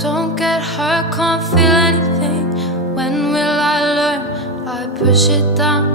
don't get hurt, can't feel anything. When will I learn? I push it down,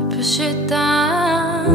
I push it down.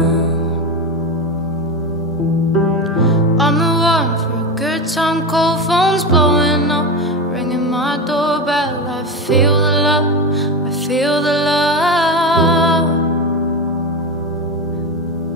On the one for a good time, cold phones blowing up, ringing my doorbell. I feel the love, I feel the love.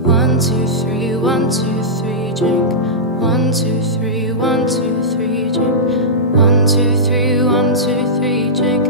One, two, three, one, two, three, drink. One, two, three, one, two, three drink. One, two, three, one, two, three, drink.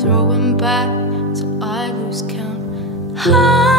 Throwing back till I lose count.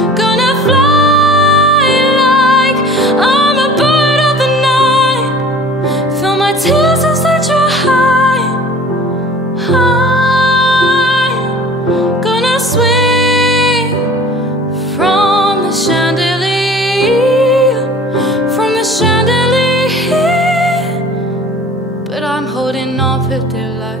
I'm holding on for dear life.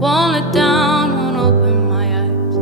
Won't let down, won't open my eyes.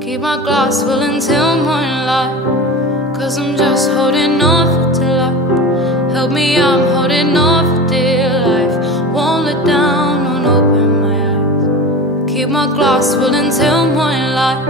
Keep my glass full until morning light. Cause I'm just holding on for dear life. Help me, I'm holding on for dear life. Won't let down, won't open my eyes. Keep my glass full until morning light.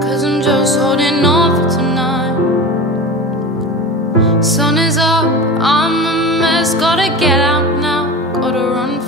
Cause I'm just holding on for tonight.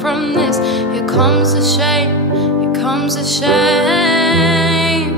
From this. Here comes the shame, here comes the shame.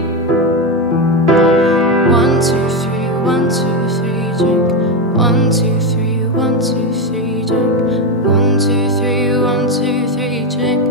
One, two, three, one, two, three, drink. One, two, three, one, two, three, drink. One, two, three, one, two, three, drink.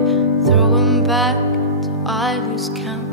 Throw 'em back till I lose count.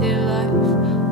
Dear life.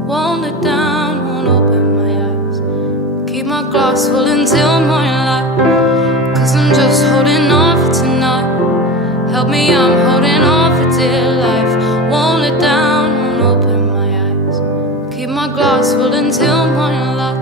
Won't let down, won't open my eyes. Keep my glass full until morning light. Cause I'm just holding on for tonight. Help me, I'm holding on for dear life. Won't let down, won't open my eyes. Keep my glass full until morning light.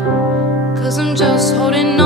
Cause I'm just holding on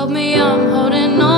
Help me, I'm holding on.